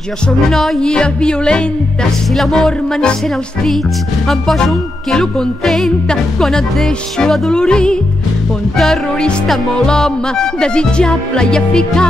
Jo sóc noia violenta, si l'amor m'encén els dits, em poso un quilo contenta quan et deixo adolorit. Un terrorista molt home, desitjable i africà,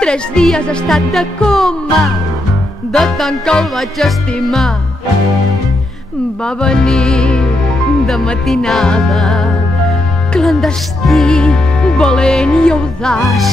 tres dies estat de coma, de tant que el vaig estimar. Va venir de matinada, clandestí, valent i audaç,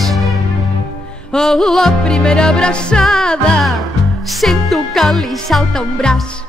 a la primera abraçada sento que li salta un braç.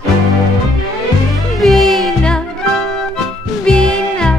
Vine, vine,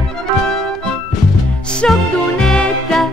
soc doneta,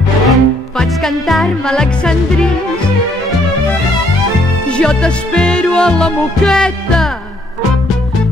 pots cantar-me alexandrins. Jo t'espero a la moqueta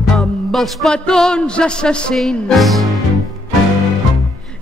amb els petons assassins.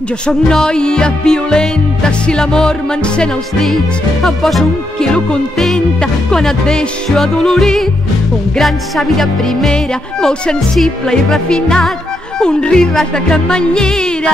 Jo sóc noia violenta, si l'amor m'encén els dits, em poso un quilo contenta quan et deixo adolorit. Un gran savi de primera, molt sensible i refinat, un rirras de cremanyera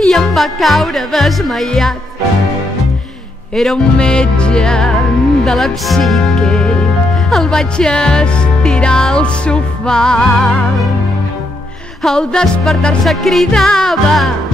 i em va caure desmaiat. Era un metge de la psique, el vaig estirar al sofà. Al despertar-se cridava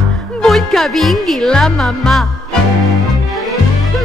vull que vingui la mamà.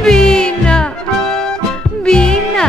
Vine, vine,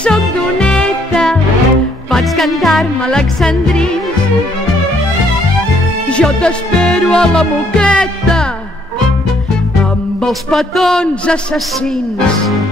soc doneta, pots cantar-me alexandrins. Jo t'espero a la moqueta amb els petons assassins.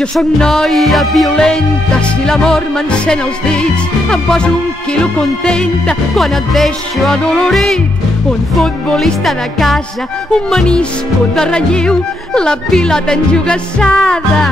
Jo sóc noia violenta, si l'amor m'encén els dits, em poso un quilo contenta quan et deixo adolorit. Un futbolista de casa, un menisco de relleu, la pilota enjugassada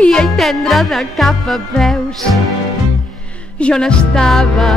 i ell tendre de cap a peus. Jo n'estava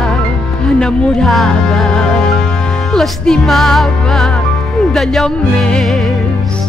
enamorada, l'estimava d'allò més.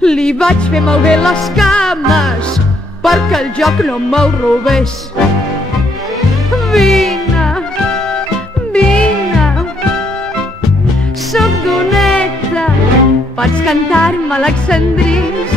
Li vaig fer malbé les cames, perquè el joc no me'l robés. Vine, vine, soc doneta, pots cantar-me alexandrins.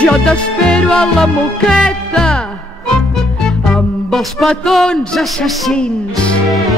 Jo t'espero a la moqueta amb els petons assassins.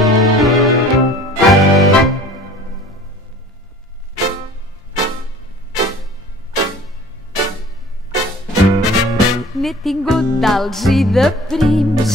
N'he tingut d'alts i de prims,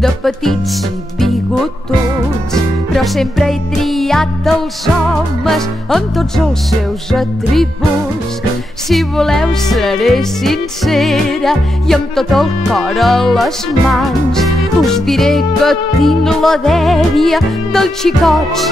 de petits i bigotuts, però sempre he triat els homes amb tots els seus atributs. Si voleu seré sincera i amb tot el cor a les mans, us diré que tinc la dèria dels xicots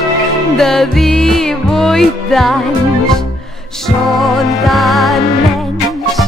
de 18 anys. Són tan nens,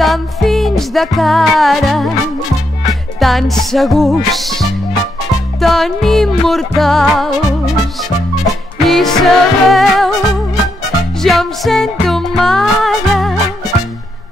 tan fins de cara, tan segurs, tan immortals. I sabeu, jo em sento mare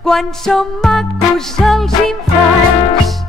quan som macos els infants.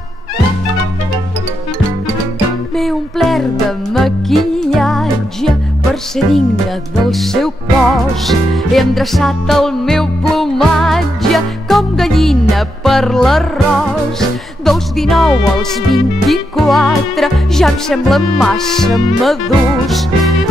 M'he omplert de maquillatge per ser digna del seu cos. He endreçat el meu plomatge com gallina per l'arròs. Dels 19 als 24 ja em semblen massa madurs.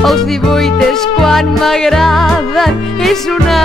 Els 18 és quan m'agraden, és una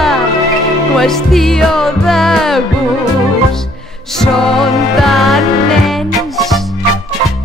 qüestió de gust. Són tan nens,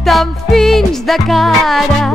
tan fins de cara,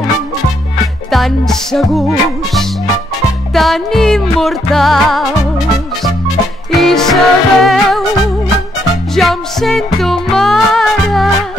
tan segurs, tan immortals. I em sento mare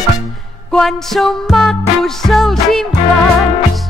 quan som macos els infants.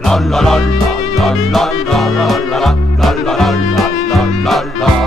La la la la la la la la la la la la la la la la la La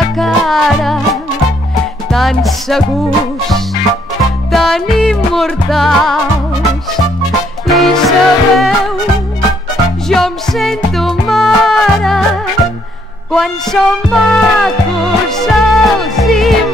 la cara tan segurs, tan immortals. I sabeu, jo em sento mare quan som macos els immortals